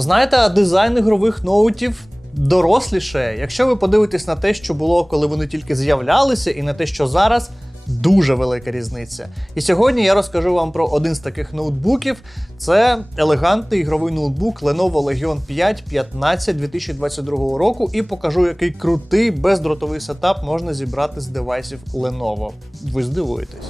Знаєте, дизайн ігрових ноутів доросліше. Якщо ви подивитесь на те, що було, коли вони тільки з'являлися, і на те, що зараз. Дуже велика різниця. І сьогодні я розкажу вам про один з таких ноутбуків. Це елегантний ігровий ноутбук Lenovo Legion 5 15 2022 року, і покажу, який крутий бездротовий сетап можна зібрати з девайсів Lenovo. Ви здивуєтесь.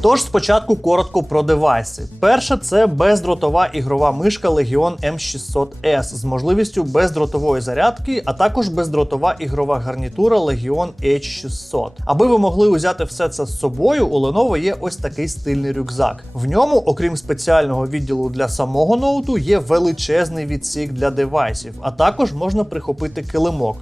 Тож спочатку коротко про девайси. Перше це бездротова ігрова мишка Legion M600S з можливістю бездротової зарядки, а також бездротова ігрова гарнітура Legion H600. Аби ви могли узяти все це з собою, у Lenovo є ось такий стильний рюкзак. В ньому, окрім спеціального відділу для самого ноуту, є величезний відсік для девайсів, а також можна прихопити килимок,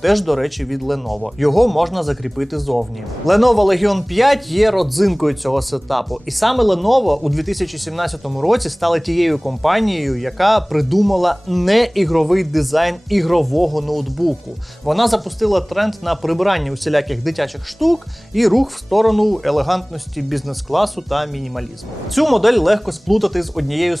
теж, до речі, від Lenovo. Його можна закріпити зовні. Lenovo Legion 5 є родзинкою цього сетапу, і саме Lenovo у 2017 році стала тією компанією, яка придумала не ігровий дизайн ігрового ноутбуку. Вона запустила тренд на прибирання усіляких дитячих штук і рух в сторону елегантності бізнес-класу та мінімалізму. Цю модель легко сплутати з однією з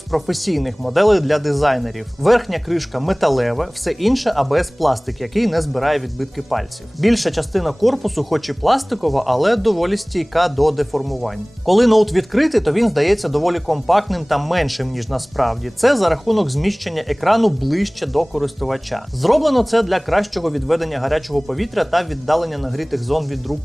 професійних моделей для дизайнерів. Верхня кришка металева, все інше ABS пластик, який не збирає відбитки пальців. Більша частина корпусу, хоч і пластикова, але доволі стійка до деформувань. Коли ноут відкритий, то він здається доволі компактним та меншим, ніж насправді. Це за рахунок зміщення екрану ближче до користувача. Зроблено це для кращого відведення гарячого повітря та віддалення нагрітих зон від рук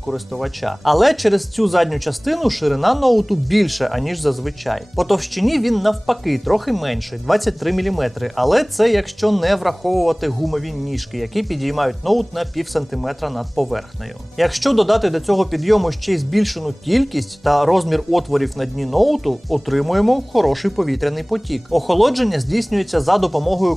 користувача. Але через цю задню частину ширина ноуту більше, аніж зазвичай. По товщині він навпаки трохи менший 23 мм, але це якщо не враховувати гумові ніжки, які підіймають ноут на пів сантиметра над поверхнею. Якщо додати до цього підйому ще й збільшену кількість та розмір отворів на дні ноуту, отримуємо хороший повітряний потік. Охолодження здійснюється за допомогою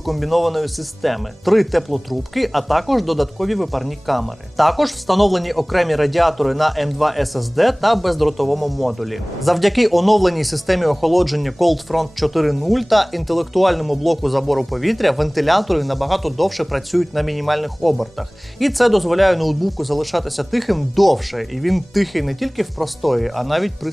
комбінованої системи: три теплотрубки, а також додаткові випарні камери. Також встановлені окремі радіатори на M2 SSD та бездротовому модулі. Завдяки оновленій системі охолодження Cold Front 4.0 та інтелектуальному блоку забору повітря вентилятори набагато довше працюють на мінімальних обертах. І це дозволяє ноутбуку залишатися тихим довше, і він тихий не тільки в простої, а навіть при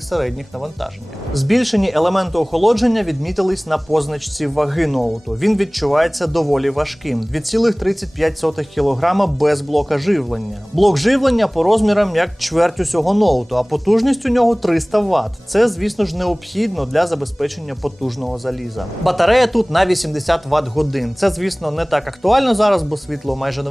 середніх навантаженнях. Збільшені елементи охолодження відмітились на позначці ваги ноуту. Він відчувається доволі важким 2,35 кг без блока живлення. Блок живлення по розмірам як чверть усього ноуту, а потужність у нього 300 Вт. Це, звісно ж, необхідно для забезпечення потужного заліза. Батарея тут на 80 Вт годин. Це, звісно, не так актуально зараз, бо світло майже не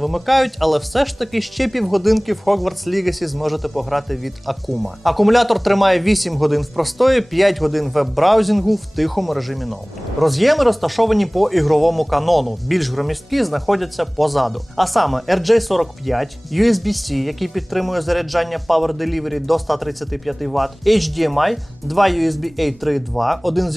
вимикають, але все ж таки ще півгодинки в Hogwarts Legacy зможете пограти від Акума. Акумулятор тримає 8 годин в простої, 5 годин веб-браузінгу в тихому режимі ноуту. Роз'єми розташовані по ігровому канону. Більш громісткі знаходяться позаду. А саме RJ45, USB-C, який підтримує заряджання Power Delivery до 135 Вт, HDMI, два USB A 3.2, один з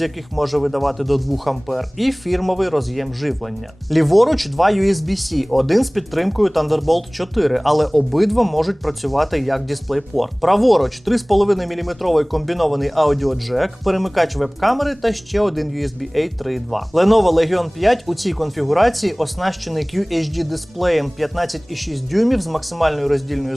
яких може видавати до 2 А, і фірмовий роз'єм живлення. Ліворуч два USB-C, один з підтримкою Thunderbolt 4, але обидва можуть працювати як DisplayPort. Праворуч 3,5 мм комбінований аудіоджек, перемикач веб-камери та ще один USB A 3.2. Lenovo Legion 5 у цій конфігурації оснащений QHD дисплеєм 15,6 дюймів з максимальною роздільною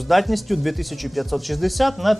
здатністю 2560 на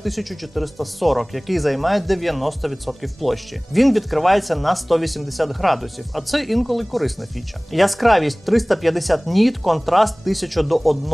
1440, який займає 90% площі. Він відкривається на 180 градусів, а це інколи корисна фіча. Яскравість 350 ніт, контраст 1000 до 1,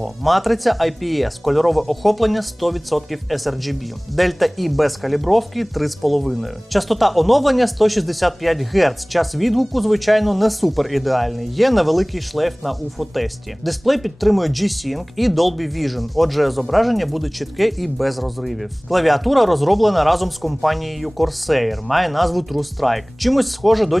матриця IPS, кольорове охоплення 100% sRGB, дельта І без калібровки 3,5. Частота оновлення 165 Гц. Час відгуку, звичайно, не супер ідеальний. Є невеликий шлейф на UFO тесті. Дисплей підтримує G-Sync і Dolby Vision, отже, зображення буде чітке і без розривів. Клавіатура розроблена разом з компанією Corsair, має назву True Strike. Чимось схоже до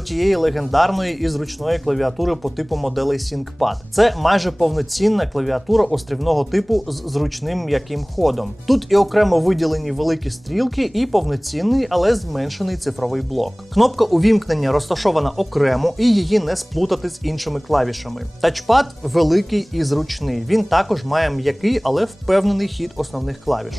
тієї легендарної і зручної клавіатури по типу моделей ThinkPad. Це майже повноцінна клавіатура острівного типу з зручним м'яким ходом. Тут і окремо виділені великі стрілки, і повноцінний, але зменшений цифровий блок. Кнопка увімкнення розташована окремо і її не сплутати з іншими клавішами. Тачпад великий і зручний. Він також має м'який, але впевнений хід основних клавіш.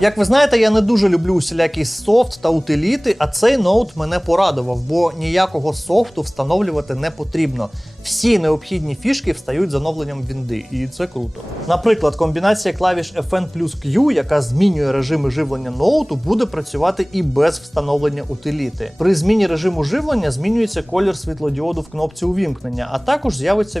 Як ви знаєте, я не дуже люблю усілякий софт та утиліти, а цей ноут мене порадував, бо ніякого софту встановлювати не потрібно. Всі необхідні фішки встають з оновленням Вінди, і це круто. Наприклад, комбінація клавіш FN плюс Q, яка змінює режими живлення ноуту, буде працювати і без встановлення утиліти. При зміні режиму живлення змінюється колір світлодіоду в кнопці увімкнення, а також з'явиться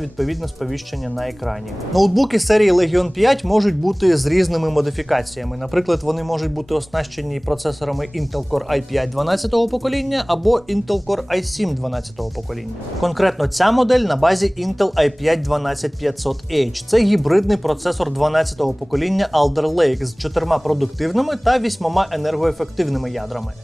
відповідне сповіщення на екрані. Ноутбуки серії Legion 5 можуть бути з різними модифікаціями. Наприклад, вони можуть бути оснащені процесорами Intel Core i5 12-го покоління або Intel Core i7 12-го покоління. Конкретно ця модель на базі Intel i5 12500H. Це гібридний процесор 12-го покоління Alder Lake з чотирма продуктивними та вісьмома енергоефективними ядрами.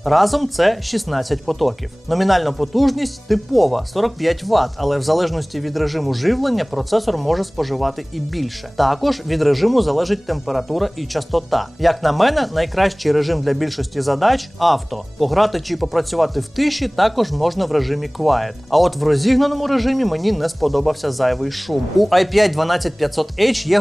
Разом це 16 потоків. Номінальна потужність типова 45 Вт, але в залежності від режиму живлення процесор може споживати і більше. Також від режиму залежить температура і частота. Як на мене, найкращий режим для більшості задач авто. Пограти чи попрацювати в тиші також можна в режимі Quiet. А от в розігнаному режимі мені не сподобався зайвий шум. У i5 12500H є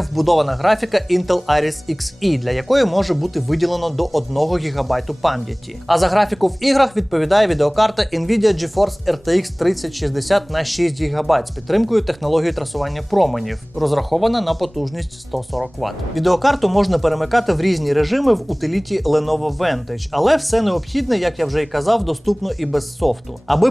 вбудована графіка Intel Iris Xe, для якої може бути виділено до 1 ГБ пам'яті. А за графіку в іграх відповідає відеокарта Nvidia GeForce RTX 3060 на 6 ГБ з підтримкою технології трасування променів, розрахована на потужність 140 Вт. Відеокарту можна перемикати в різні режими в утиліті Lenovo Vantage, але все необхідне, як я вже й казав, доступно і без софту. Аби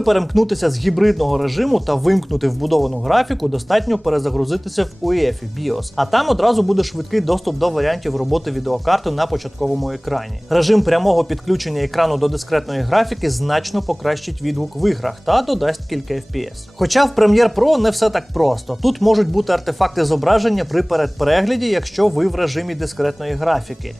перемкнутися з гібридного режиму та вимкнути вбудовану графіку, достатньо перезагрузитися в UEFI BIOS, а там одразу буде швидкий доступ до варіантів роботи відеокарти на початковому екрані. Режим прямого підключення екрану до дискретної графіки значно покращить відгук в іграх та додасть кілька FPS. Хоча в Premiere Pro не все так просто. Тут можуть бути артефакти зображення при передперегляді, якщо ви в режимі дискретної графіки.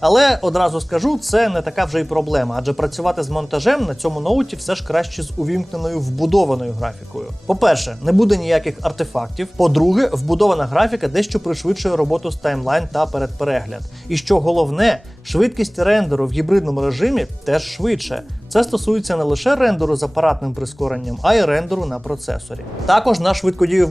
Але одразу скажу, це не така вже й проблема, адже працювати з монтажем на цьому ноуті все ж краще з увімкненою вбудованою графікою. По-перше, не буде ніяких артефактів. По-друге, вбудована графіка дещо пришвидшує роботу з таймлайн та передперегляд. І що головне, швидкість рендеру в гібридному режимі теж швидше. Це стосується не лише рендеру з апаратним прискоренням, а й рендеру на процесорі. Також на швидкодію в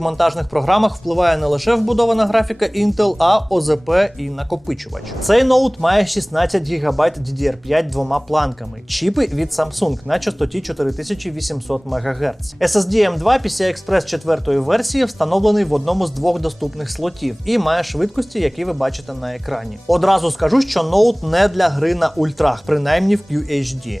монтажних програмах впливає не лише вбудована графіка Intel, а ОЗП і накопичувач. Цей ноут має 16 ГБ DDR5 двома планками, чіпи від Samsung на частоті 4800 МГц. SSD M2 PCI Express 4 версії встановлений в одному з двох доступних слотів і має швидкості, які ви бачите на екрані. Одразу скажу, що ноут не для гри на ультрах, принаймні в QHD.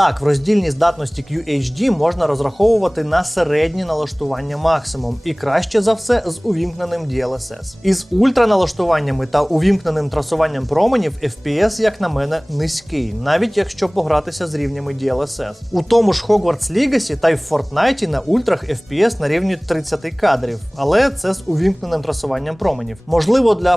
Так, в роздільній здатності QHD можна розраховувати на середні налаштування максимум, і краще за все з увімкненим DLSS. Із ультраналаштуваннями та увімкненим трасуванням променів FPS, як на мене, низький, навіть якщо погратися з рівнями DLSS. У тому ж Hogwarts Legacy та й в Fortnite на ультрах FPS на рівні 30 кадрів, але це з увімкненим трасуванням променів. Можливо, для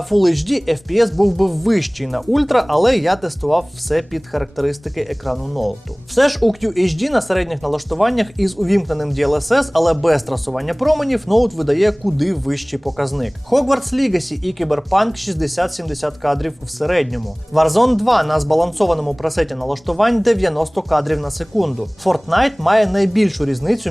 Full HD FPS був би вищий на ультра, але я тестував все під характеристики екрану ноуту. Все ж у QHD на середніх налаштуваннях із увімкненим DLSS, але без трасування променів, ноут видає куди вищий показник. Hogwarts Legacy і Cyberpunk 60-70 кадрів в середньому. Warzone 2 на збалансованому пресеті налаштувань 90 кадрів на секунду. Fortnite має найбільшу різницю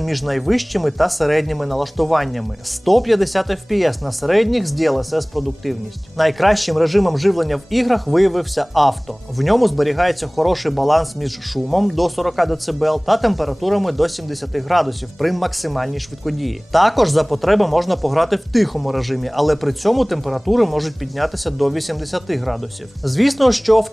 між найвищими та середніми налаштуваннями 150 FPS на середніх з DLSS продуктивність. Найкращим режимом живлення в іграх виявився авто. В ньому зберігається хороший баланс між шумом до 40 дБ та температурами до 70 градусів при максимальній швидкодії. Також за потреби можна пограти в тихому режимі, але при цьому температури можуть піднятися до 80 градусів. Звісно, що в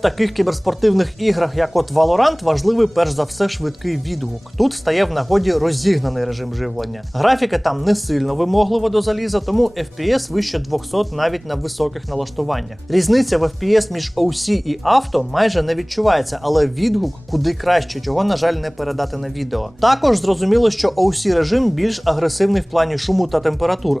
таких кіберспортивних іграх, як от Valorant, важливий перш за все швидкий відгук. Тут стає в нагоді розігнаний режим живлення. Графіка там не сильно вимоглива до заліза, тому FPS вище 200 навіть на високих налаштуваннях. Різниця в FPS між OC і авто майже не відчувається, але відгук куди краще, чого, на жаль, не передати на відео. Також зрозуміло, що OC режим більш агресивний в плані шуму та температур,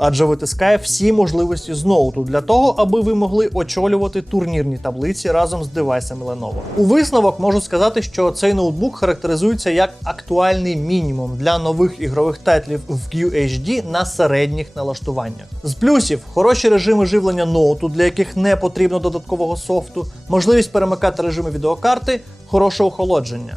адже витискає всі можливості з ноуту для того, аби ви могли очолювати турнірні таблиці разом з девайсами Lenovo. У висновок можу сказати, що цей ноутбук характеризується як актуальний мінімум для нових ігрових тайтлів в QHD на середніх налаштуваннях. З плюсів хороші режими живлення ноуту, для яких не потрібно додаткового софту, можливість перемикати режими відеокарти. Хороше охолодження.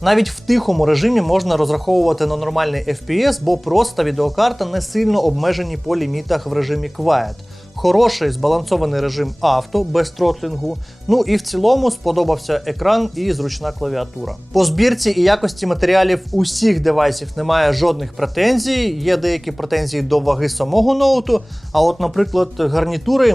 Навіть в тихому режимі можна розраховувати на нормальний FPS, бо просто відеокарта не сильно обмежені по лімітах в режимі Quiet. Хороший збалансований режим авто без тротлінгу. Ну і в цілому сподобався екран і зручна клавіатура. По збірці і якості матеріалів усіх девайсів немає жодних претензій. Є деякі претензії до ваги самого ноуту. А от, наприклад, гарнітура і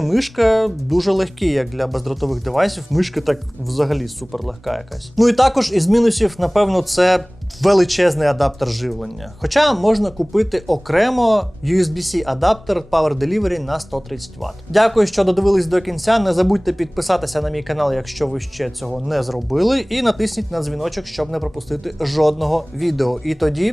мишка дуже легкі, як для бездротових девайсів. Мишка так взагалі супер легка якась. Ну і також із мінусів, напевно, це величезний адаптер живлення. Хоча можна купити окремо USB-C адаптер Power Delivery на 130 Вт. Дякую, що додивились до кінця. Не забудьте підписатися на мій канал, якщо ви ще цього не зробили, і натисніть на дзвіночок, щоб не пропустити жодного відео. І тоді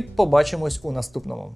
побачимось у наступному.